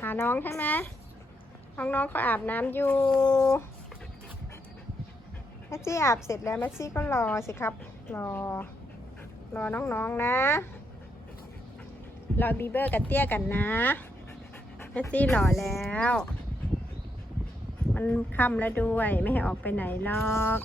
หาน้องใช่ไหมน้องๆเขาอาบน้ำอยู่แมสซี่อาบเสร็จแล้วแมสซี่ก็รอสิครับ รอ รอน้องๆนะ รอบีเบอร์กับเตี้ยกันนะแมสซี่รอแล้ว มันค่ำแล้วด้วยไม่ให้ออกไปไหนหรอก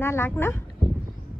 น่ารักเนอะ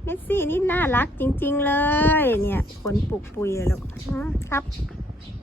เมสซี่นี่น่ารักจริง ๆ เลย เนี่ยขนปุกปุยเลยลูกครับ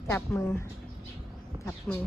จับมือ จับมือ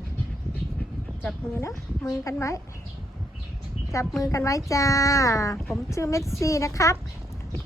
จับมือนะ มือกันไว้ จับมือกันไว้จ้า ผมชื่อเมสซี่นะครับ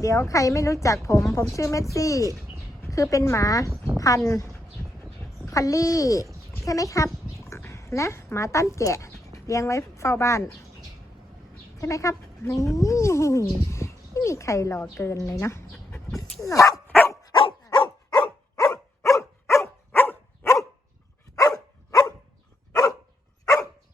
เดี๋ยวใครไม่รู้จักผม ผมชื่อเมสซี่ คือเป็นหมาพันธุ์คอลลี่ ใช่ไหมครับ นะหมาต้อนแกะเลี้ยงไว้เฝ้าบ้าน ใช่ไหมครับ นี่ ใครหล่อเกินเลยเนาะหล่อ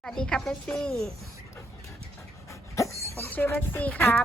สวัสดีครับเมสซี่ ผมชื่อเมสซี่ครับ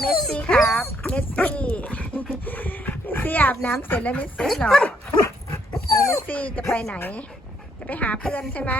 เมสซี่ครับ เมสซี่ เมสซี่อาบน้ำเสร็จแล้วเมสซี่หรอเมสซี่จะไปไหน จะไปหาเพื่อนใช่ไหม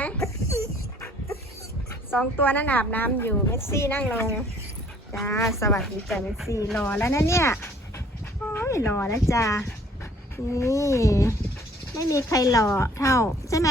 สองตัวนั่นอาบน้ำอยู่เมสซี่นั่งลงจ้าสวัสดีจ้าเมสซี่รอแล้วนะเนี่ยโอ้ยรอแล้วจ้านี่ไม่มีใครหล่อเท่าใช่ไหม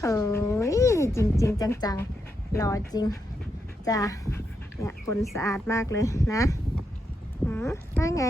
เฮ้ยจริงจริงจังๆหล่อจริงจ้าเนี่ยคนสะอาดมากเลยนะอืมได้ไง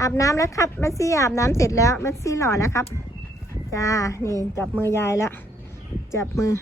อาบน้ำแล้วครับเมสซี่อาบน้ำเสร็จแล้วเมสซี่หล่อแล้วครับ จ้านี่จับมือยายแล้วจับมือ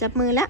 จับมือแล้ว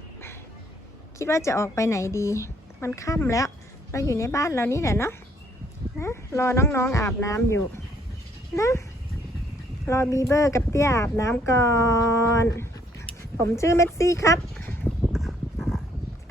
คิดว่าจะออกไปไหนดี มันค่ำแล้ว เราอยู่ในบ้านเรานี่แหละเนาะนะรอน้องๆอาบน้ำอยู่นะรอบีเบอร์กับเตี้ยอาบน้ำก่อน ผมชื่อเมสซี่ครับ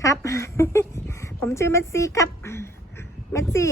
ครับ ผมชื่อเมสซี่ครับ เมสซี่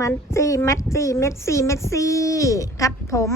มันซี่เมสซี่เมสซี่เมสซี่ ครับผม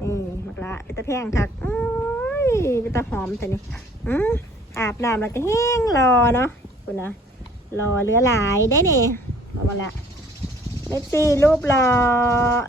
นี่มักละเป็นตะแพงคักโอ้ย เป็นตะหอมแต่นี่อืมอาบน้ำแล้วก็แห้งรอเนาะคุณนะรอเหลือหลายได้เนี่ยเอามาละเมสซี่รูปรอ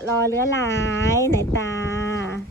รอเหลือหลายไหนตา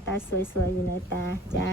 ตาสวยๆอยู่ไหนตาจ้า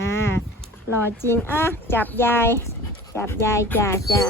รอจริงอะจับยาย จับยายจ้าจ้า